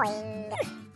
ポイング